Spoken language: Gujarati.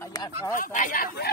Ayah, ayah, ayah.